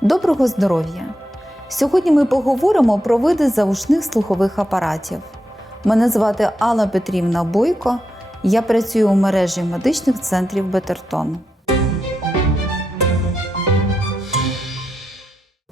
Доброго здоров'я! Сьогодні ми поговоримо про види заушних слухових апаратів. Мене звати Алла Петрівна Бойко. Я працюю у мережі медичних центрів Бетертон.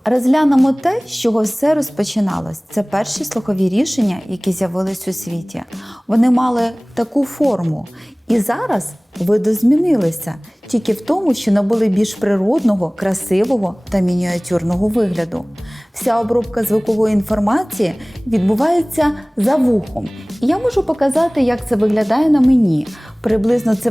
Розглянемо те, з чого все розпочиналось. Це перші слухові рішення, які з'явились у світі. Вони мали таку форму. І зараз види змінилися тільки в тому, що набули більш природного, красивого та мініатюрного вигляду. Вся обробка звукової інформації відбувається за вухом. І я можу показати, як це виглядає на мені. Приблизно це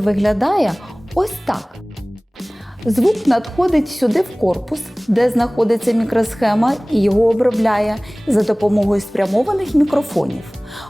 виглядає ось так. Звук надходить сюди в корпус, де знаходиться мікросхема і його обробляє за допомогою спрямованих мікрофонів.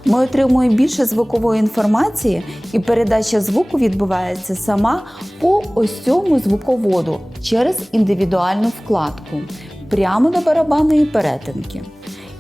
Ми отримуємо більше звукової інформації, і передача звуку відбувається сама по ось цьому звуководу через індивідуальну вкладку прямо до барабанної перетинки.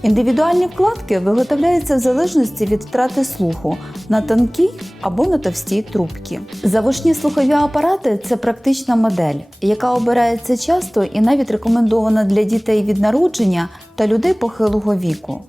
Індивідуальні вкладки виготовляються в залежності від втрати слуху на тонкій або на товстій трубці. Завушні слухові апарати це практична модель, яка обирається часто і навіть рекомендована для дітей від народження та людей похилого віку.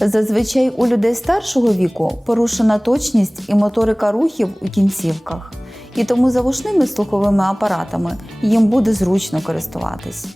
Зазвичай у людей старшого віку порушена точність і моторика рухів у кінцівках, і тому завушними слуховими апаратами їм буде зручно користуватись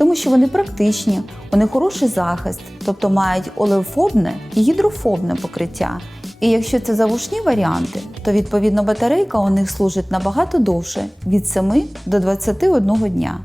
тому що вони практичні, вони хороший захист, тобто мають олеофобне і гідрофобне покриття. І якщо це завушні варіанти, то відповідно батарейка у них служить набагато довше від 7 до 21 дня,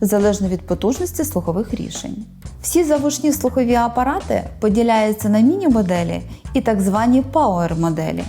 залежно від потужності слухових рішень. Всі завушні слухові апарати поділяються на міні-моделі і так звані пауер-моделі.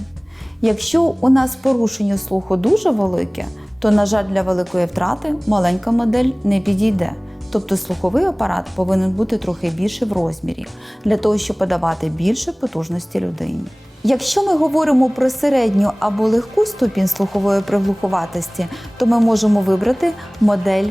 Якщо у нас порушення слуху дуже велике, то, на жаль, для великої втрати маленька модель не підійде. Тобто слуховий апарат повинен бути трохи більше в розмірі, для того, щоб подавати більше потужності людині. Якщо ми говоримо про середню або легку ступінь слухової приглухуватості, то ми можемо вибрати модель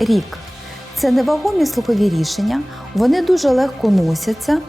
рік. Це невагомі слухові рішення, вони дуже легко носяться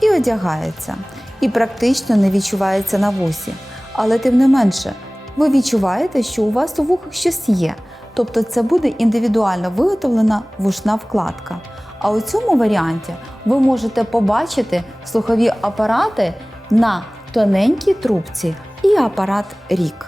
і одягаються, і практично не відчуваються на вусі. Але тим не менше, ви відчуваєте, що у вас у вухах щось є. Тобто це буде індивідуально виготовлена вушна вкладка. А у цьому варіанті ви можете побачити слухові апарати на тоненькій трубці і апарат рік.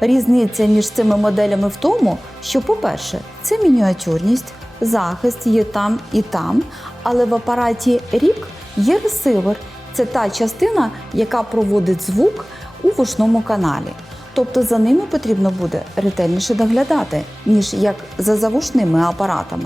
Різниця між цими моделями в тому, що, по-перше, це мініатюрність, захист є там і там, але в апараті рік є ресивер. Це та частина, яка проводить звук у вушному каналі. Тобто за ними потрібно буде ретельніше доглядати, ніж як за завушними апаратами.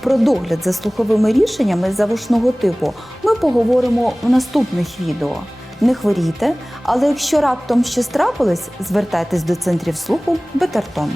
Про догляд за слуховими рішеннями завушного типу ми поговоримо в наступних відео. Не хворійте, але якщо раптом щось трапилось, звертайтесь до центрів слуху Бетертон.